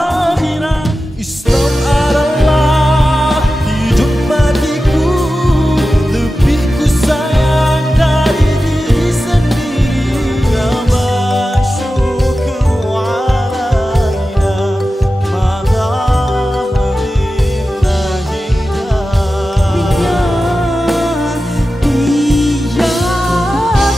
扉